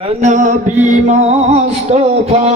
নবী মোস্তফা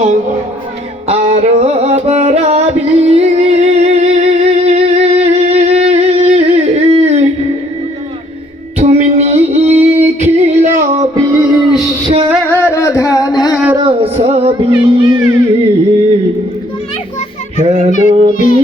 আরব রাবি তুমি নিখিল বিশ্বের ধানের ছবি। হে নবী,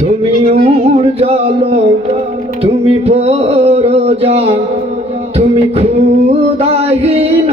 তুমি উড় জল তুমি পরজা। ক্ষুদাহীন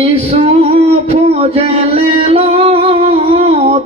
ইসু ফজলে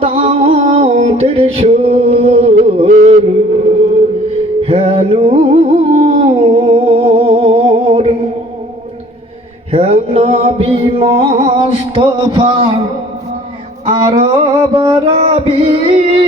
তাঁতের সুর হেনুর হে নবী মোস্তফা আরব রাবি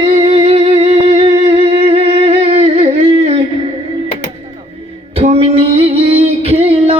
তুমি নিখিল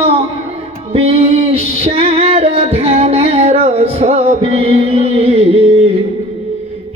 বিশ্বের ধ্যানের ছবি।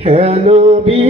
হে নবী,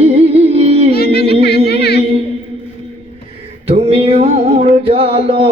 তুমি উড় জালো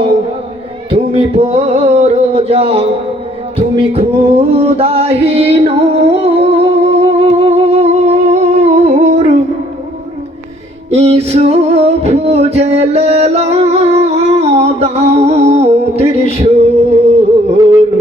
তুমি পর যাও তুমি ক্ষুদাহীন। ইসু ফুজেলে ত্রিশূল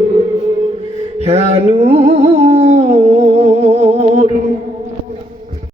হেনু